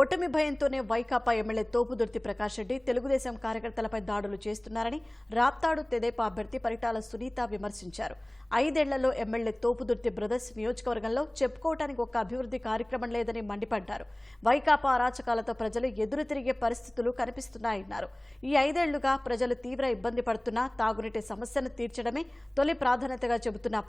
ఓటమి భయంతోనే వైకాపా ఎమ్మెల్యే తోపుదుర్తి ప్రకాష్ రెడ్డి తెలుగుదేశం కార్యకర్తలపై దాడులు చేస్తున్నారని రాప్తాడు తెదేపా అభ్యర్థి పరిటాల సునీత విమర్శించారు. ఐదేళ్ళలో ఎమ్మెల్యే తోపుదుర్తి బ్రదర్స్ నియోజకవర్గంలో చెప్పుకోవటానికి ఒక్క అభివృద్ధి కార్యక్రమం లేదని మండిపడ్డారు. వైకాపా అరాచకాలతో ప్రజలు ఎదురు తిరిగే పరిస్థితులు కనిపిస్తున్నాయన్నారు. ఈ ఐదేళ్ళుగా ప్రజలు తీవ్ర ఇబ్బంది పడుతున్నా తాగునీటి సమస్యను తీర్చడమే తొలి ప్రాధాన్యతగా చెబుతున్న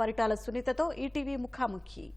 పరిటాల సునీతతో ఈటీవీ ముఖాముఖి.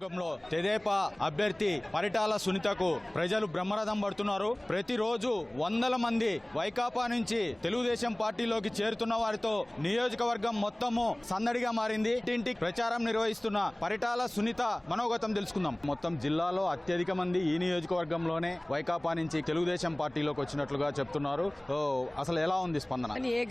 వర్గంలో తెదేపా అభ్యర్థి పరిటాల సునీతకు ప్రజలు బ్రహ్మరథం పడుతున్నారు. ప్రతిరోజు వందల మంది వైకాపా నుంచి తెలుగుదేశం పార్టీలోకి చేరుతున్న వారితో నియోజకవర్గం మొత్తము సందడిగా మారింది. ఇంటింటి ప్రచారం నిర్వహిస్తున్న పరిటాల సునీత మనోగతం తెలుసుకుందాం. మొత్తం జిల్లాలో అత్యధిక మంది ఈ నియోజకవర్గంలోనే వైకాపా నుంచి తెలుగుదేశం పార్టీలోకి వచ్చినట్లుగా చెప్తున్నారు. ఓ, అసలు ఎలా ఉంది స్పందన? ఏ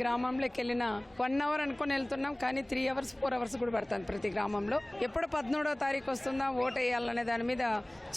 గ్రామంలోకి వెళ్ళినా వన్ అవర్ అనుకుని వెళ్తున్నాం కానీ త్రీ అవర్స్ ఫోర్ అవర్స్ కూడా పడుతుంది ప్రతి గ్రామంలో. ఎప్పుడు పద్మూడో తారీఖు వస్తుంది ఓటు వేయాలనే దాని మీద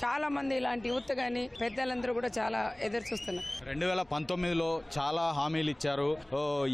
చాలా మంది ఇలాంటి యూత్ కానీ పెద్దలందరూ కూడా చాలా ఎదురు చూస్తున్నారు. రెండు వేల పంతొమ్మిదిలో చాలా హామీలు ఇచ్చారు.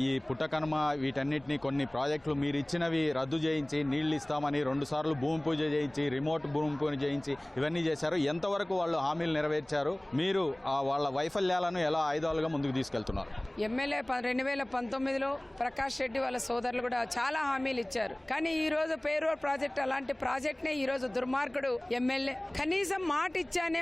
ఈ పుట్టకనుమ వీటన్నిటిని కొన్ని ప్రాజెక్టులు మీరు ఇచ్చినవి రద్దు చేయించి నీళ్ళు ఇస్తామని రెండు సార్లు భూమి పూజ చేయించి రిమోట్ భూమి పూజ చేయించి ఇవన్నీ చేశారు. ఎంతవరకు వాళ్ళు హామీలు నెరవేర్చారు? మీరు ఆ వాళ్ళ వైఫల్యాలను ఎలా ఆయుధాలుగా ముందుకు తీసుకెళ్తున్నారు? ఎమ్మెల్యే రెండు వేల పంతొమ్మిదిలో ప్రకాష్ రెడ్డి వాళ్ళ సోదరులు కూడా చాలా హామీలు ఇచ్చారు. కానీ ఈ రోజు పేరూర్ ప్రాజెక్ట్ అలాంటి ప్రాజెక్ట్ నే ఈ రోజు దుర్మార్గుడు ఎమ్మెల్యే. కనీసం మాట ఇచ్చానే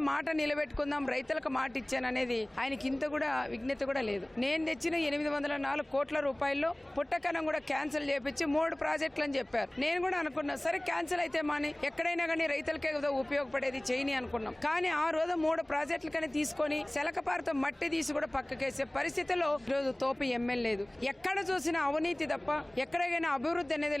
మాట నిలబెట్టుకుందాం రైతులకు మాట ఇచ్చాననేది ఆయనకి ఇంత కూడా విజ్ఞత కూడా లేదు. నేను తెచ్చిన ఎనిమిది వందల నాలుగు కోట్ల రూపాయల్లో పుట్టకనం కూడా క్యాన్సిల్ చేపించి మూడు ప్రాజెక్టులు అని చెప్పారు. నేను కూడా అనుకున్నా సరే క్యాన్సిల్ అయితే మాని ఎక్కడైనా కానీ రైతులకే కదా ఉపయోగపడేది చేయని అనుకున్నాం. కానీ ఆ రోజు మూడు ప్రాజెక్టులు కానీ తీసుకొని సెలకపారతో మట్టి తీసి కూడా పక్కకేసే పరిస్థితిలో ఈరోజు తోపు ఎమ్మెల్యే లేదు. ఎక్కడ చూసినా అవినీతి తప్ప ఎక్కడైనా అభివృద్ధి అనేది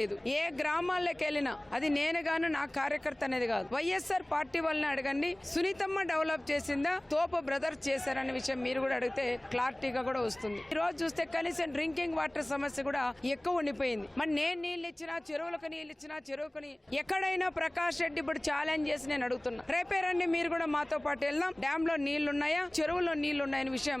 లేదు. ఏ గ్రామాల్లోకి వెళ్ళినా అది నేను గాను నా కార్యకర్త అనేది కాదు. వైఎస్ఆర్ పార్టీ వాళ్ళని అడగండి సునీతమ్మ డెవలప్ చేసిందా తోపు బ్రదర్స్ చేశారనే విషయం మీరు కూడా అడిగితే క్లారిటీగా కూడా వస్తుంది. ఈ రోజు చూస్తే కనీసం డ్రింకింగ్ వాటర్ సమస్య కూడా ఎక్కువ ఉండిపోయింది. మరి నేను నీళ్ళు ఇచ్చినా చెరువులకు నీళ్ళు ఇచ్చినా చెరువుకుని ఎక్కడైనా ప్రకాష్ రెడ్డి ఇప్పుడు ఛాలెంజ్ చేసి నేను అడుగుతున్నా. రేపే రండి మీరు కూడా మాతో పాటు వెళ్దాం. డ్యామ్లో నీళ్ళున్నాయా చెరువులో నీళ్ళున్నాయని విషయం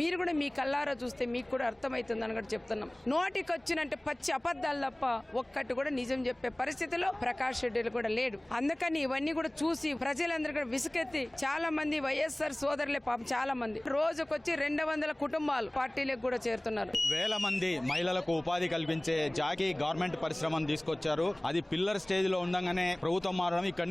మీరు కూడా మీ కల్లారా చూస్తే మీకు కూడా అర్థమవుతుందని కూడా చెప్తున్నాం. నోటికి వచ్చినంటే పచ్చి అబద్దాలు తప్ప ఒక్కటి కూడా నిజం చెప్పే పరిస్థితిలో ప్రకాష్ రెడ్డిలు కూడా లేడు. అందుకని ఇవన్నీ కూడా చూసి ప్రజలందరూ కూడా విసుకెత్తి చాలా మంది వైఎస్ఆర్ సోదరులే పాపం చాలా మంది రోజుకొచ్చి రెండు వందల కుటుంబాలు పార్టీలకు కూడా చేరుతున్నారు. వేల మంది మహిళలకు ఉపాధి కల్పించే జాకీ గవర్నమెంట్ పరిశ్రమను తీసుకొచ్చారు. అది పిల్లర్ స్టేజ్లో ఉండగానే ప్రభుత్వం మారడం ఇక్కడి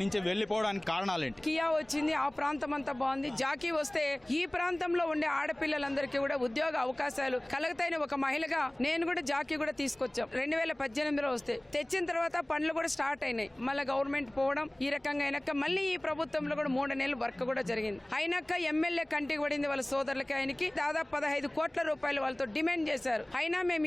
నుంచి వెళ్ళిపోవడానికి కారణాలేంటి? కియా వచ్చింది ఆ ప్రాంతం అంతా బాగుంది. జాకీ వస్తే ఈ ప్రాంతంలో ఉండే ఆడపిల్లలందరికీ కూడా ఉద్యోగ అవకాశాలు కలుగుతాయని ఒక మహిళగా నేను కూడా జాకీ కూడా తీసుకొచ్చాం. రెండు వేల పద్దెనిమిదిలో వస్తే. తెచ్చిన తర్వాత పనులు కూడా స్టార్ట్ అయినాయి. మళ్ళీ గవర్నమెంట్ పోవడం ఈ రకంగా అయినాక మళ్ళీ ఈ ప్రభుత్వంలో కూడా మూడు నెలలు వర్క్ కూడా జరిగింది. అయినాక ఎమ్మెల్యే కంటికి పడింది వాళ్ళ సోదరులకి ఆయనకి దాదాపు పదహైదు కోట్ల రూపాయలు వాళ్ళతో డిమాండ్ చేశారు. అయినా మేము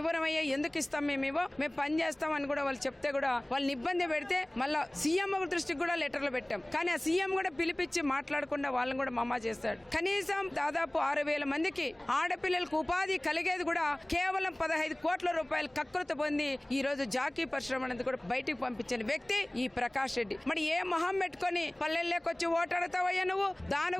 ఇవ్వరమయ్యా ఎందుకు ఇస్తాం మేము ఇవ్వం మేము పని చేస్తాం అని కూడా వాళ్ళు చెప్తే కూడా వాళ్ళని ఇబ్బంది పెడితే మళ్ళా సీఎం దృష్టికి కూడా లెటర్లు పెట్టాం. కానీ ఆ సీఎం కూడా పిలిపించి మాట్లాడకుండా వాళ్ళని కూడా మమ్మా చేస్తాడు కనీసం దాదాపు ఆరు వేల మందికి ఆడపిల్లలకు ఉపాధి కలిగేది కూడా కేవలం పదహైదు కోట్ల రూపాయలు కకృత పొంది ఈ రోజు జాకీ పరిశ్రమ అనేది కూడా బయటికి పంపించిన వ్యక్తి ఈ ప్రకాష్ రెడ్డి. మరి ఏ మొహం పెట్టుకొని పల్లెల్లోకి వచ్చి ఓటాడతావయ్యా నువ్వు? దాని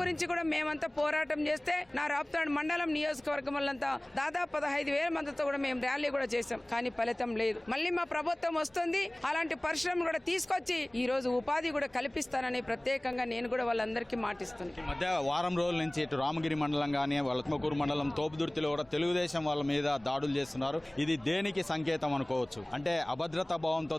గురించి కూడా మేమంతా పోరాటం చేస్తే నా రాప్తాడు మండలం నియోజకవర్గం వాళ్ళంతా దాదాపు పదహైదు వేల మందితో కూడా మేము ర్యాలీ కూడా చేశాం. కానీ ఫలితం లేదు. మళ్ళీ మా ప్రభుత్వం వస్తుంది. అలాంటి పరిశ్రమలు కూడా తీసుకొచ్చి ఈ రోజు ఉపాధి కూడా కల్పిస్తానని ప్రత్యేకంగా నేను కూడా వాళ్ళందరికీ మాటిస్తున్నాను. మధ్య వారం రోజుల నుంచి ఇటు రామగిరి మండలం కానీ వలత్మకూరు మండలం తోపుదుర్తిలో కూడా తెలుగుదేశం వాళ్ళ మీద దాడులు చేస్తున్నారు. ఇది దేనికి సంకేతం అనుకోవచ్చు? అంటే అభద్రతా భావంతో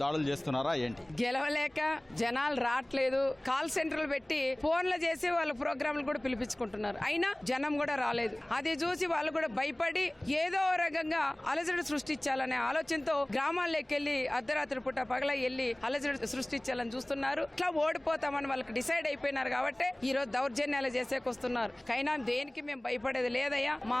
దాడులు చేస్తున్నారా ఏంటి? గెలవలేక జనాలు రావట్లేదు. కాల్ సెంటర్లు పెట్టి ఫోన్లు చేసి వాళ్ళ ప్రోగ్రాంలు కూడా పిలిపించుకుంటున్నారు. అయినా జనం కూడా రాలేదు. అది చూసి వాళ్ళు కూడా భయపడి ఏదో రకంగా అలజడి సృష్టించాలనే ఆలోచనతో గ్రామాల్లోకెళ్ళి అర్ధరాత్రి పూట పగల వెళ్ళి అలజడి సృష్టించాలని చూస్తున్నారు. ఇట్లా ఓడిపోతామని వాళ్ళకి డిసైడ్ అయిపోయినారు కాబట్టి ఈ రోజు దౌర్జన్యాలు చేసేకొస్తున్నారు. కైనా దేనికి మేము భయపడేది లేదయ్యా. మా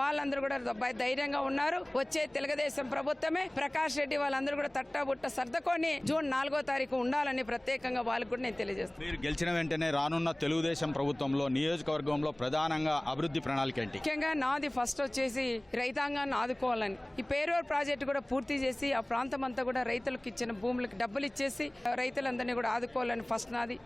వాళ్ళందరూ కూడా ధైర్యంగా ఉన్నారు. వచ్చే తెలుగుదేశం ప్రభుత్వమే ప్రకాష్ రెడ్డి వాళ్ళందరూ కూడా తట్టబుట్ట సర్దుకొని జూన్ నాలుగో తారీఖు ఉండాలని ప్రత్యేకంగా వాళ్ళకు కూడా నేను తెలియజేస్తాను మీరు గెలిచిన వెంటనే రానున్న తెలుగుదేశం ప్రభుత్వంలో నియోజకవర్గంలో ప్రధానంగా అభివృద్ధి ప్రణాళిక ఏంటి? ముఖ్యంగా నాది ఫస్ట్ వచ్చేసి రైతాంగాన్ని ఆదుకోవాలని. ఈ పేరూరు ప్రాజెక్టు కూడా పూర్తి చేసి ఆ ప్రాంతం అంతా కూడా రైతులకు ఇచ్చిన భూములకు డబ్బులు ఇచ్చేసి రైతులందరినీ కూడా ఆదుకోవాలని ఫస్ట్ నాది.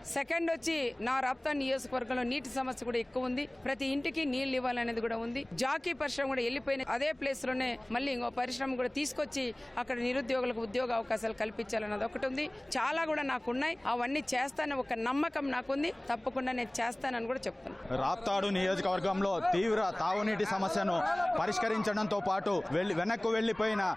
సెకండ్ వచ్చి నా రాప్తా నియోజకవర్గంలో నీటి సమస్య కూడా ఎక్కువ ఉంది. ప్రతి ఇంటికి నీళ్ళు ఇవ్వాలనేది కూడా ఉంది. జాకీ పరిశ్రమ కూడా వెళ్ళిపోయిన అదే ప్లేస్లోనే మళ్ళీ ఇంకో పరిశ్రమ కూడా తీసుకొచ్చి అక్కడ నిరుద్యోగులకు ఉద్యోగ అవకాశాలు కల్పించాలన్నది ఒకటి ఉంది. చాలా కూడా నాకు ఉన్నాయి అవన్నీ చేస్తానని ఒక నమ్మకం నాకుంది. తప్పకుండా నేను చేస్తానని కూడా చెప్తాను రాప్తాడు నియోజకవర్గంలో తీవ్ర తాగునీటి సమస్యను పరిష్కరించడంతో పాటు వెనక్కు వెళ్ళిపోయిన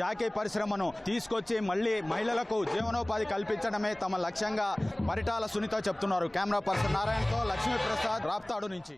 జాకీ పరిశ్రమను తీసుకొచ్చి మళ్ళీ మహిళలకు జీవనోపాధి కల్పించడమే తమ లక్ష్యంగా పరిటాల సునీత చెప్తున్నారు. కెమెరా పర్సన్ నారాయణతో లక్ష్మీప్రసాద్ రాప్తాడు నుంచి.